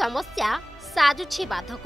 ସମସ୍ୟା ସାଜୁଛି ବାଧକ।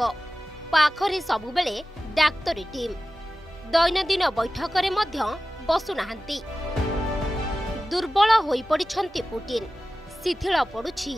ପାଖରେ ସବୁବେଳେ ଡାକ୍ତରୀ ଟିମ୍। ଦୈନନ୍ଦିନ ବୈଠକରେ ମଧ୍ୟ ବସୁନାହାନ୍ତି। ଦୁର୍ବଳ ହୋଇପଡ଼ିଛନ୍ତି ପୁଟିନ୍। ଶିଥିଳ ପଡ଼ୁଛି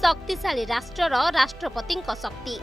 ଶକ୍ତିଶାଳୀ ରାଷ୍ଟ୍ରର ରାଷ୍ଟ୍ରପତିଙ୍କ ଶକ୍ତି।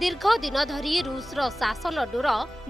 ଦୀର୍ଘ ଦିନ ଧରି ରୁଷର ଶାସନ ଡୋର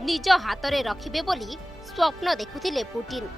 ନିଜ ହାତରେ ରଖିବେ ବୋଲି ସ୍ୱପ୍ନ ଦେଖୁଥିଲେ ପୁଟିନ୍।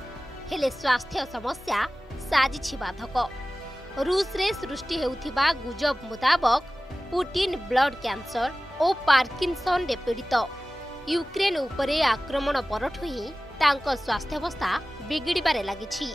ହେଲେ ସ୍ୱାସ୍ଥ୍ୟ ସମସ୍ୟା ସାଜିଛି ବାଧକ। ରୁଷରେ ସୃଷ୍ଟି ହେଉଥିବା ଗୁଜବ ମୁତାବକ ପୁଟିନ୍ ବ୍ଲଡ୍ କ୍ୟାନ୍ସର ଓ ପାର୍କିନ୍ସନରେ ପୀଡ଼ିତ। ୟୁକ୍ରେନ୍ ଉପରେ ଆକ୍ରମଣ ପରଠୁ ହିଁ ତାଙ୍କ ସ୍ୱାସ୍ଥ୍ୟାବସ୍ଥା ବିଗିଡ଼ିବାରେ ଲାଗିଛି।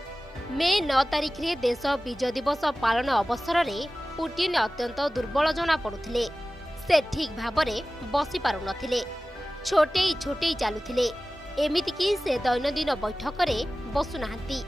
ମେ ନଅ ତାରିଖରେ ଦେଶ ବିଜୟ ଦିବସ ପାଳନ ଅବସରରେ ପୁଟିନ୍ ଅତ୍ୟନ୍ତ ଦୁର୍ବଳ ଜଣାପଡ଼ୁଥିଲେ। ସେ ଠିକ୍ ଭାବରେ ବସିପାରୁନଥିଲେ। ଛୋଟେଇ ଛୋଟେଇ ଚାଲୁଥିଲେ। ଏମିତିକି ସେ ଦୈନନ୍ଦିନ ବୈଠକରେ ବସୁନାହାନ୍ତି।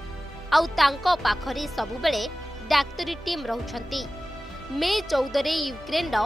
ଆଉ ତାଙ୍କ ପାଖରେ ସବୁବେଳେ ଡାକ୍ତରୀ ଟିମ୍ ରହୁଛନ୍ତି। ମେ ଚଉଦରେ ୟୁକ୍ରେନ୍ର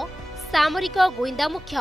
ସାମରିକ ଗୁଇନ୍ଦା ମୁଖ୍ୟ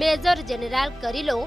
ମେଜର ଜେନେରାଲ କରିଲୋ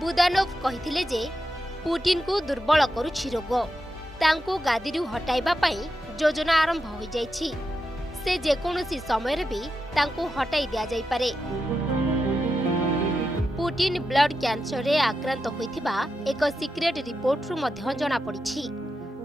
ବୁଦାନୋଭ କହିଥିଲେ ଯେ ପୁଟିନ୍ଙ୍କୁ ଦୁର୍ବଳ କରୁଛି ରୋଗ। ତାଙ୍କୁ ଗାଦିରୁ ହଟାଇବା ପାଇଁ ଯୋଜନା ଆରମ୍ଭ ହୋଇଯାଇଛି। ସେ ଯେକୌଣସି ସମୟରେ ବି ତାଙ୍କୁ ହଟାଇ ଦିଆଯାଇପାରେ। ପୁଟିନ୍ ବ୍ଲଡ୍ କ୍ୟାନ୍ସରରେ ଆକ୍ରାନ୍ତ ହୋଇଥିବା ଏକ ସିକ୍ରେଟ୍ ରିପୋର୍ଟରୁ ମଧ୍ୟ ଜଣାପଡ଼ିଛି।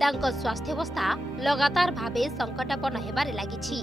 ତାଙ୍କ ସ୍ୱାସ୍ଥ୍ୟାବସ୍ଥା ଲଗାତାର ଭାବେ ସଙ୍କଟାପନ୍ନ ହେବାରେ ଲାଗିଛି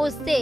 ଓ ସେ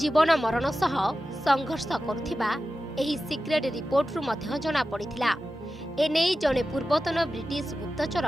ଜୀବନ ମରଣ ସହ ସଂଘର୍ଷ କରୁଥିବା ଏହି ସିକ୍ରେଟ୍ ରିପୋର୍ଟରୁ ମଧ୍ୟ ଜଣାପଡ଼ିଥିଲା। ଏନେଇ ଜଣେ ପୂର୍ବତନ ବ୍ରିଟିଶ ଗୁପ୍ତଚର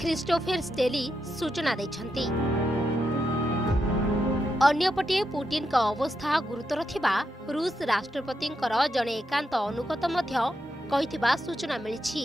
ଖ୍ରୀଷ୍ଟୋଫେର ଷ୍ଟେଲି ସୂଚନା ଦେଇଛନ୍ତି। ଅନ୍ୟପଟେ ପୁଟିନ୍ଙ୍କ ଅବସ୍ଥା ଗୁରୁତର ଥିବା ରୁଷ ରାଷ୍ଟ୍ରପତିଙ୍କର ଜଣେ ଏକାନ୍ତ ଅନୁଗତ ମଧ୍ୟ କହିଥିବା ସୂଚନା ମିଳିଛି।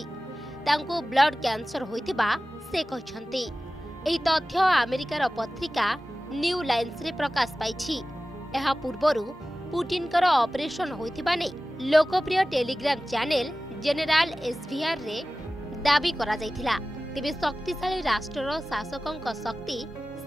ତାଙ୍କୁ ବ୍ଲଡ୍ କ୍ୟାନ୍ସର ହୋଇଥିବା ସେ କହିଛନ୍ତି ଏହି ତଥ୍ୟ ଆମେରିକାର ପତ୍ରିକା ନ୍ୟୁ ଲାଇନ୍ସରେ ପ୍ରକାଶ ପାଇଛି। ଏହା ପୂର୍ବରୁ ପୁଟିନ୍ଙ୍କର ଅପରେସନ ହୋଇଥିବା ନେଇ ଲୋକପ୍ରିୟ ଟେଲିଗ୍ରାମ ଚ୍ୟାନେଲ ଜେନେରାଲ ଏସ୍ଭିଆର୍ରେ ଦାବି କରାଯାଇଥିଲା। ତେବେ ଶକ୍ତିଶାଳୀ ରାଷ୍ଟ୍ରର ଶାସକଙ୍କ ଶକ୍ତି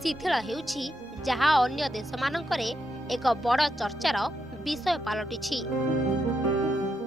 ଶିଥିଳ ହେଉଛି ଯାହା ଅନ୍ୟ ଦେଶମାନଙ୍କରେ ଏକ ବଡ଼ ଚର୍ଚ୍ଚାର ବିଷୟ ପାଲଟିଛି।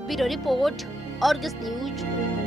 Bureau report Argus news.